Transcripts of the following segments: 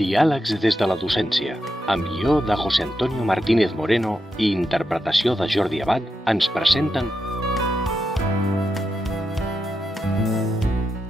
Diàlegs des de la docència, amb guió de José Antonio Martínez Moreno i interpretació de Jordi Abad, ens presenten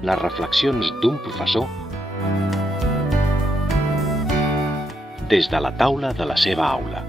les reflexions d'un professor des de la taula de la seva aula.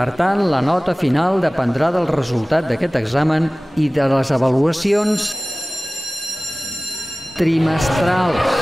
Per tant, la nota final dependrà del resultat d'aquest examen i de les avaluacions trimestrals.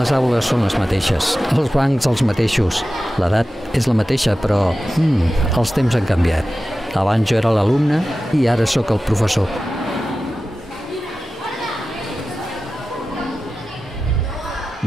Les aules són les mateixes, els bancs els mateixos, l'edat és la mateixa, però hmm, els temps han canviat. Abans jo era l'alumne i ara sóc el professor.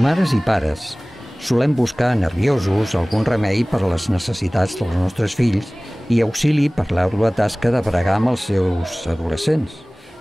Mares i pares, solem buscar nerviosos algun remei per a les necessitats dels nostres fills i auxili per l'ardua tasca de bregar amb els seus adolescents.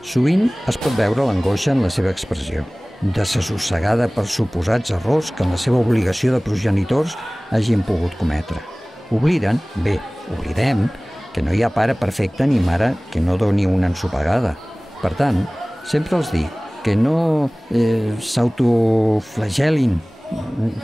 Sovint es pot veure l'angoixa en la seva expressió, desassossegada per suposats errors que en la seva obligació de progenitors hagin pogut cometre. Obliden, bé, oblidem, que no hi ha pare perfecte ni mare que no doni una ensopegada. Per tant, sempre els dic que no eh, s'autoflagelin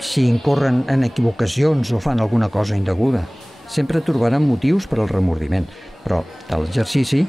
si incorren en equivocacions o fan alguna cosa indeguda. Sempre trobaran motius per al remordiment, però l'exercici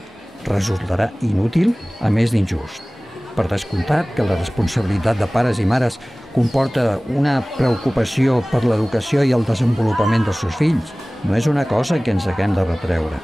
resultarà inútil a més d'injust. Per descomptat que la responsabilitat de pares i mares comporta una preocupació per l'educació i el desenvolupament dels seus fills. No és una cosa que ens haguem de retreure.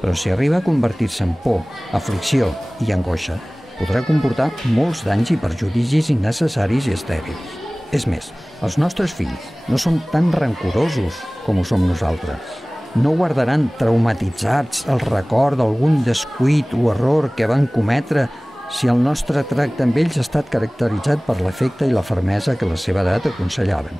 Però si arriba a convertir-se en por, aflicció i angoixa, podrà comportar molts danys i perjudicis innecessaris i estèrils. És més, els nostres fills no són tan rancorosos com ho som nosaltres. No guardaran traumatitzats el record d'algun descuit o error que van cometre si el nostre tracte amb ells ha estat caracteritzat per l'efecte i la fermesa que la seva edat aconsellaven.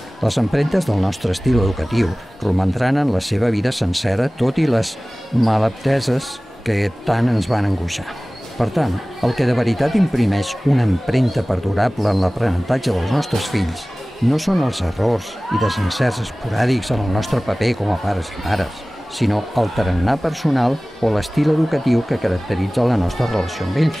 Les empremtes del nostre estil educatiu romandran en la seva vida sencera, tot i les malapteses que tant ens van angoixar. Per tant, el que de veritat imprimeix una empremta perdurable en l'aprenentatge dels nostres fills no són els errors i desencerts esporàdics en el nostre paper com a pares i mares, sinó el tarannà personal o l'estil educatiu que caracteritza la nostra relació amb ells.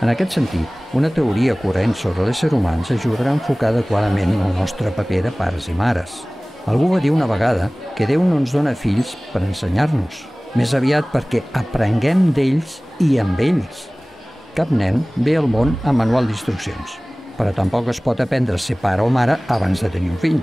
En aquest sentit, una teoria coherent sobre l'ésser humà ens ajudarà a enfocar adequadament el nostre paper de pares i mares. Algú va dir una vegada que Déu no ens dona fills per ensenyar-nos, més aviat perquè aprenguem d'ells i amb ells. Cap nen ve al món amb manual d'instruccions, però tampoc es pot aprendre a ser pare o mare abans de tenir un fill.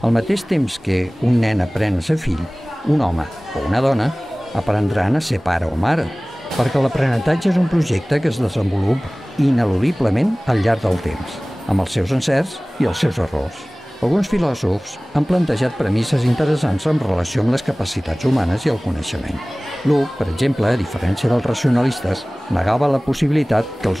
Al mateix temps que un nen aprèn a ser fill, un home o una dona aprendran a ser pare o mare, perquè l'aprenentatge és un projecte que es desenvolupa ineludiblement al llarg del temps, amb els seus encerts i els seus errors. Alguns filòsofs han plantejat premisses interessants en relació amb les capacitats humanes i el coneixement. Luke, per exemple, a diferència dels racionalistes, negava la possibilitat que els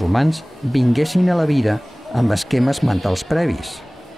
humans vinguessin a la vida amb esquemes mentals previs.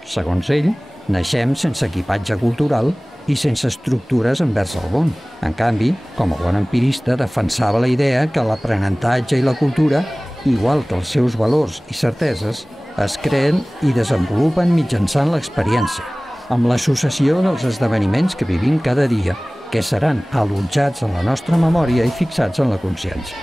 Segons ell, naixem sense equipatge cultural i sense estructures envers el món. En canvi, com a bon empirista, defensava la idea que l'aprenentatge i la cultura, igual que els seus valors i certeses, es creen i desenvolupen mitjançant l'experiència, amb l'associació dels esdeveniments que vivim cada dia, que seran allotjats en la nostra memòria i fixats en la consciència.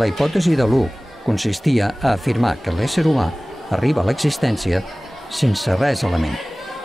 La hipòtesi de l'U consistia a afirmar que l'ésser humà arriba a l'existència sense res a la ment,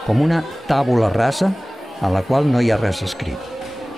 com una tàbula rasa a la qual no hi ha res escrit.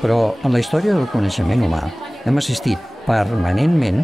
Però en la història del coneixement humà hem assistit permanentment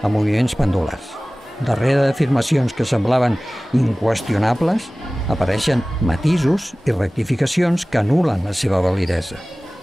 a moviments pendulars darrere d'afirmacions que semblaven inqüestionables, apareixen matisos i rectificacions que anulen la seva validesa.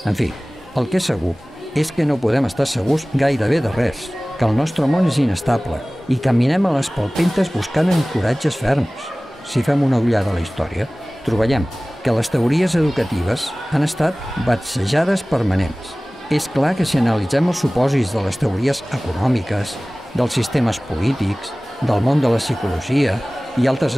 En fi, el que és segur és que no podem estar segurs gairebé de res, que el nostre món és inestable i caminem a les palpentes buscant encoratges ferms. Si fem una ullada a la història, trobarem que les teories educatives han estat batzejades permanents. És clar que si analitzem els supòsits de les teories econòmiques, dels sistemes polítics, del món de la psicologia i altres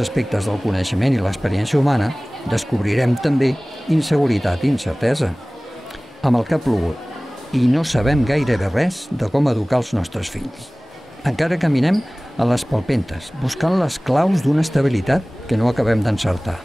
aspectes del coneixement i l'experiència humana, descobrirem també inseguretat i incertesa. Amb el cap plogut, i no sabem gairebé res de com educar els nostres fills. Encara caminem a les palpentes, buscant les claus d'una estabilitat que no acabem d'encertar.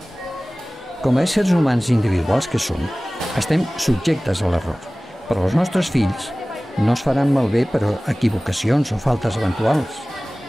Com a éssers humans individuals que som, estem subjectes a l'error, però els nostres fills no es faran malbé per equivocacions o faltes eventuals.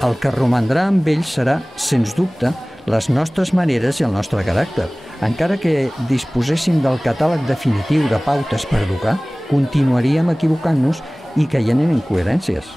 El que romandrà amb ells serà, sens dubte, les nostres maneres i el nostre caràcter. Encara que disposéssim del catàleg definitiu de pautes per educar, continuaríem equivocant-nos i caient en incoherències.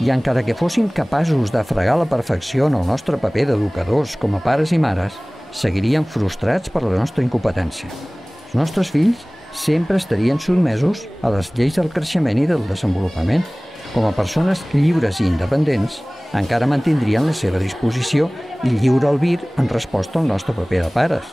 I encara que fóssim capaços de fregar la perfecció en el nostre paper d'educadors com a pares i mares, seguiríem frustrats per la nostra incompetència. Els nostres fills sempre estarien sotmesos a les lleis del creixement i del desenvolupament. Com a persones lliures i independents, encara mantindrien la seva disposició i lliure albir en resposta al nostre paper de pares.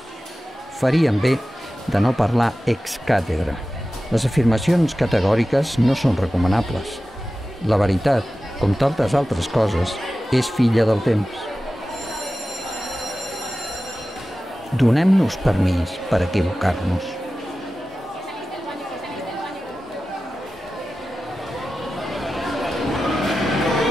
Farien bé de no parlar ex càtedra. Les afirmacions categòriques no són recomanables. La veritat, com tantes altres coses, és filla del temps. Donem-nos permís per equivocar-nos.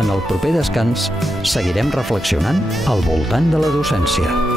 En el proper descans seguirem reflexionant al voltant de la docència.